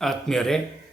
ಆತ್ಮೀಯರೇ,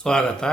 ಸ್ವಾಗತ.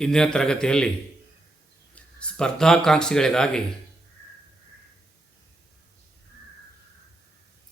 ಇಂದಿನ ತರಗತಿಯಲ್ಲಿ ಸ್ಪರ್ಧಾಕಾಂಕ್ಷಿಗಳಿಗಾಗಿ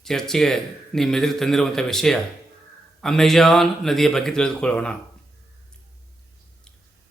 ಚರ್ಚೆಗೆ ನಿಮ್ಮೆದುರು ತಂದಿರುವಂಥ ವಿಷಯ ಅಮೆಜಾನ್ ನದಿಯ ಬಗ್ಗೆ ತಿಳಿದುಕೊಳ್ಳೋಣ.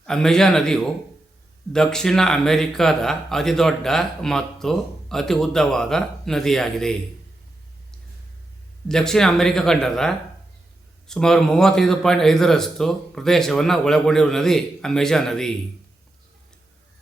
ಅಮೆಜಾನ್ ನದಿಯು ದಕ್ಷಿಣ ಅಮೆರಿಕಾದ ಅತಿದೊಡ್ಡ ಮತ್ತು ಅತಿ ಉದ್ದವಾದ ನದಿಯಾಗಿದೆ. ದಕ್ಷಿಣ ಅಮೆರಿಕ ಖಂಡದ ಸುಮಾರು ಮೂವತ್ತೈದು ಪಾಯಿಂಟ್ ಐದರಷ್ಟು ಪ್ರದೇಶವನ್ನು ಒಳಗೊಂಡಿರುವ ನದಿ ಅಮೆಜಾನ್ ನದಿ.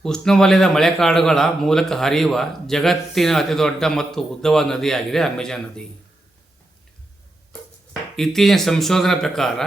ಉಷ್ಣವಲಯದ ಮಳೆಕಾಡುಗಳ ಮೂಲಕ ಹರಿಯುವ ಜಗತ್ತಿನ ಅತಿದೊಡ್ಡ ಮತ್ತು ಉದ್ದವಾದ ನದಿಯಾಗಿದೆ ಅಮೆಜಾನ್ ನದಿ. ಇತ್ತೀಚಿನ ಸಂಶೋಧನೆ ಪ್ರಕಾರ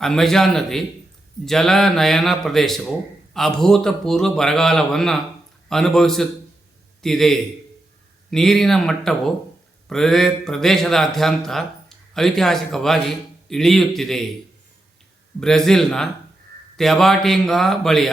ಅಮೆಜಾನ್ ನದಿ ಜಲನಯನ ಪ್ರದೇಶವು ಅಭೂತಪೂರ್ವ ಬರಗಾಲವನ್ನು ಅನುಭವಿಸುತ್ತಿದೆ. ನೀರಿನ ಮಟ್ಟವು ಪ್ರದೇ ಪ್ರದೇಶದಾದ್ಯಂತ ಐತಿಹಾಸಿಕವಾಗಿ ಇಳಿಯುತ್ತಿದೆ. ಬ್ರೆಜಿಲ್ನ ತೆಬಾಟಿಂಗಾ ಬಳಿಯ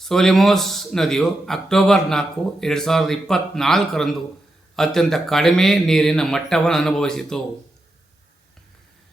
ಸೋಲಿಮೋಸ್ ನದಿಯು ಅಕ್ಟೋಬರ್ ನಾಲ್ಕು, ಎರಡು ಸಾವಿರದ ಇಪ್ಪತ್ತ್ನಾಲ್ಕರಂದು ಅತ್ಯಂತ ಕಡಿಮೆ ನೀರಿನ ಮಟ್ಟವನ್ನು ಅನುಭವಿಸಿತು.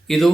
ಇದು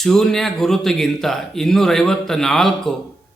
ಶೂನ್ಯ ಗುರುತಿಗಿಂತ ಇನ್ನೂರೈವತ್ತ ನಾಲ್ಕು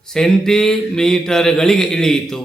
ಸೆಂಟಿಮೀಟರ್ಗಳಿಗೆ ಇಳಿಯಿತು.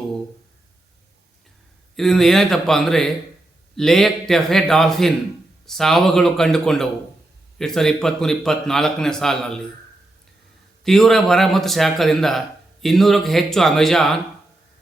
ಇದರಿಂದ ಏನಾಯ್ತಪ್ಪ ಅಂದರೆ ಲೇಕ್ ಟೆಫೆ ಡಾಲ್ಫಿನ್ ಸಾವುಗಳು ಕಂಡುಕೊಂಡವು. ಎರಡು ಸಾವಿರದ ಇಪ್ಪತ್ತ್ಮೂರು ಇಪ್ಪತ್ತ್ನಾಲ್ಕನೇ ಸಾಲಿನಲ್ಲಿ. ತೀವ್ರ ಬರ ಮತ್ತು ಶಾಖದಿಂದ ಇನ್ನೂರಕ್ಕೂ ಹೆಚ್ಚು ಅಮೆಜಾನ್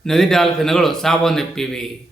ನದಿ ಡಾಲ್ಫಿನ್ಗಳು ಸಾವನ್ನಪ್ಪಿವೆ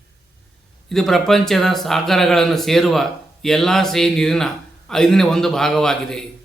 ಇದು ಪ್ರಪಂಚದ ಸಾಗರಗಳನ್ನು ಸೇರುವ ಎಲ್ಲ ಸಿಹಿ ನೀರಿನ ಐದನೇ ಒಂದು ಭಾಗವಾಗಿದೆ.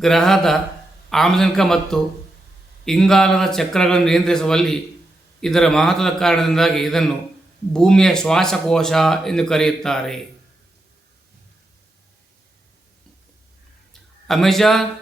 ಗ್ರಹದ ಆಮ್ಲಜನಕ ಮತ್ತು ಇಂಗಾಲದ ಚಕ್ರಗಳನ್ನು ನಿಯಂತ್ರಿಸುವಲ್ಲಿ ಇದರ ಮಹತ್ವದ ಕಾರಣದಿಂದಾಗಿ ಇದನ್ನು ಭೂಮಿಯ ಶ್ವಾಸಕೋಶ ಎಂದು ಕರೆಯುತ್ತಾರೆ. ಅಮೆಜಾನ್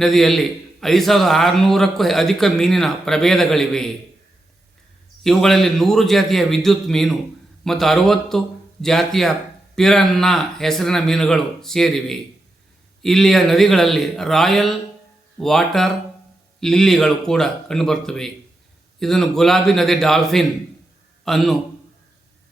ನದಿಯಲ್ಲಿ ಐದು ಸಾವಿರದ ಆರುನೂರಕ್ಕೂ ಅಧಿಕ ಮೀನಿನ ಪ್ರಭೇದಗಳಿವೆ. ಇವುಗಳಲ್ಲಿ ನೂರು ಜಾತಿಯ ವಿದ್ಯುತ್ ಮೀನು ಮತ್ತು ಅರುವತ್ತು ಜಾತಿಯ ಪಿರನ್ನ ಹೆಸರಿನ ಮೀನುಗಳು ಸೇರಿವೆ. ಇಲ್ಲಿಯ ನದಿಗಳಲ್ಲಿ ರಾಯಲ್ ವಾಟರ್ ಲಿಲ್ಲಿಗಳು ಕೂಡ ಕಂಡುಬರುತ್ತವೆ. ಇದನ್ನು ಗುಲಾಬಿ ನದಿ ಡಾಲ್ಫಿನ್ ಅನ್ನು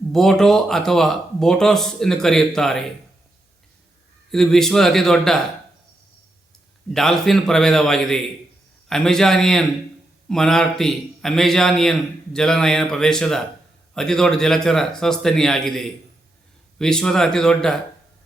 ಬೋಟೋ ಅಥವಾ ಬೋಟೋಸ್ ಎಂದು ಕರೆಯುತ್ತಾರೆ. ಇದು ವಿಶ್ವದ ಅತಿ ದೊಡ್ಡ ಡಾಲ್ಫಿನ್ ಪ್ರಭೇದವಾಗಿದೆ. ಅಮೆಜಾನಿಯನ್ ಮನಾರ್ಟಿ ಅಮೆಜಾನಿಯನ್ ಜಲನಯನ ಪ್ರದೇಶದ ಅತಿದೊಡ್ಡ ಜಲಚರ ಸಸ್ತನಿಯಾಗಿದೆ. ವಿಶ್ವದ ಅತಿದೊಡ್ಡ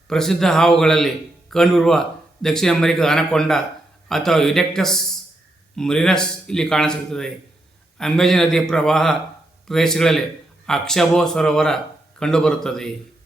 ಪ್ರಸಿದ್ಧ ಹಾವುಗಳಲ್ಲಿ ಕಂಡುಬರುವ ದಕ್ಷಿಣ ಅಮೆರಿಕದ ಅನಕೊಂಡ ಅಥವಾ ಯುಡೆಕ್ಟಸ್ ಮುರಿನಸ್ ಇಲ್ಲಿ ಕಾಣಸಿಗುತ್ತದೆ. ಅಮೆಜಾನ್ ನದಿಯ ಪ್ರವಾಹ ಪ್ರದೇಶಗಳಲ್ಲಿ ಅಕ್ಷಬೋ ಸರೋವರ ಕಂಡುಬರುತ್ತದೆ.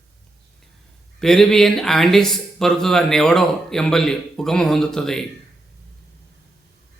ಪೆರಿವಿಯನ್ ಆಂಡಿಸ್ ಪರ್ವತದ ನೆವಡೋ ಎಂಬಲ್ಲಿ ಉಗಮ ಹೊಂದುತ್ತದೆ.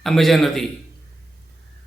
ಅಮೆಜಾನ್ ನದಿ.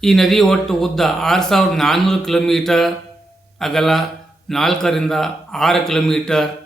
ಈ ನದಿ ಒಟ್ಟು ಉದ್ದ ಆರು ಸಾವಿರದ ನಾನ್ನೂರು ಕಿಲೋಮೀಟರ್ ಅಗಲ ನಾಲ್ಕರಿಂದ ಆರು ಕಿಲೋಮೀಟರ್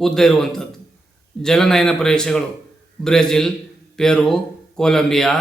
ಉದ್ದ ಇರುವಂಥದ್ದು. ಜಲನಯನ ಪ್ರದೇಶಗಳು Brazil, Peru, Colombia,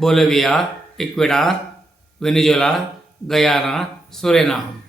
Bolivia Ecuador Venezuela Guyana Suriname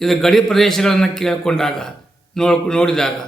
ಇದು ಗಡಿ ಪ್ರದೇಶಗಳನ್ನು ಕೇಳಿಕೊಂಡಾಗ, ನೋಡ್, ನೋಡಿದಾಗ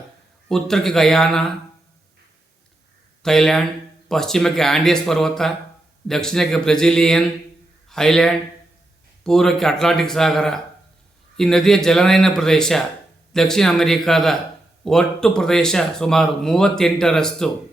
ಉತ್ತರಕ್ಕೆ ಗಯಾನ, ಥೈಲ್ಯಾಂಡ್, ಪಶ್ಚಿಮಕ್ಕೆ ಆಂಡೀಸ್ ಪರ್ವತ, ದಕ್ಷಿಣಕ್ಕೆ ಬ್ರೆಜಿಲಿಯನ್, ಹೈಲ್ಯಾಂಡ್, ಪೂರ್ವಕ್ಕೆ ಅಟ್ಲಾಂಟಿಕ್ ಸಾಗರ. ಈ ನದಿಯ ಜಲನಯನ ಪ್ರದೇಶ ದಕ್ಷಿಣ ಅಮೆರಿಕಾದ ಒಟ್ಟು ಪ್ರದೇಶ ಸುಮಾರು ಮೂವತ್ತೆಂಟರಷ್ಟು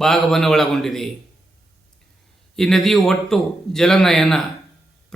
ಭಾಗವನ್ನು ಒಳಗೊಂಡಿದೆ. ಈ ನದಿಯು ಒಟ್ಟು ಜಲನಯನ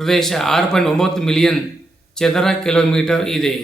ಪ್ರದೇಶ ಆರು ಪಾಯಿಂಟ್ ಒಂಬತ್ತು ಮಿಲಿಯನ್ ಚದರ ಕಿಲೋಮೀಟರ್ ಇದೆ.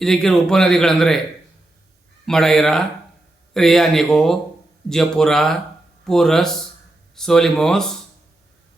ಇದಕ್ಕೆ ಉಪನದಿಗಳೆಂದರೆ ಮಡೈರಾ, ರಿಯಾನಿಗೋ, ಜಪುರ, ಪೂರಸ್, ಸೋಲಿಮೋಸ್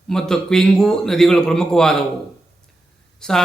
ಮತ್ತು ಕ್ವಿಂಗು ನದಿಗಳು ಪ್ರಮುಖವಾದವು. ಸಾ,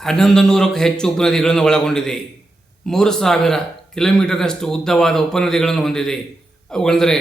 ಹನ್ನೊಂದು ನೂರಕ್ಕೂ ಹೆಚ್ಚು ಉಪನದಿಗಳನ್ನು ಒಳಗೊಂಡಿದೆ. ಮೂರು ಸಾವಿರ ಕಿಲೋಮೀಟರ್ನಷ್ಟು ಉದ್ದವಾದ ಉಪನದಿಗಳನ್ನು ಹೊಂದಿದೆ. ಅವುಗಳೆಂದರೆ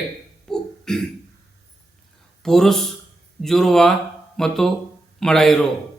ಪೂರುಸ್, ಜುರುವ ಮತ್ತು ಮಡಾಯಿರು.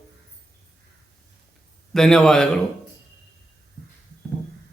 ಧನ್ಯವಾದಗಳು.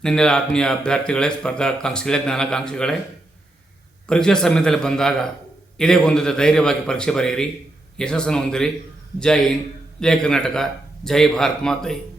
ನಿನ್ನೆ ಆತ್ಮೀಯ ಅಭ್ಯರ್ಥಿಗಳೇ, ಸ್ಪರ್ಧಾಕಾಂಕ್ಷಿಗಳೇ, ಜ್ಞಾನಾಕಾಂಕ್ಷಿಗಳೇ. ಪರೀಕ್ಷಾ ಸಮಯದಲ್ಲಿ ಬಂದಾಗ ಇದೇ ಹೊಂದಿದ ಧೈರ್ಯವಾಗಿ ಪರೀಕ್ಷೆ ಬರೆಯಿರಿ. ಯಶಸ್ಸನ್ನು ಹೊಂದಿರಿ. ಜೈ ಹಿಂದ್, ಜೈ ಕರ್ನಾಟಕ, ಜೈ ಭಾರತ್ ಮಾತೆ.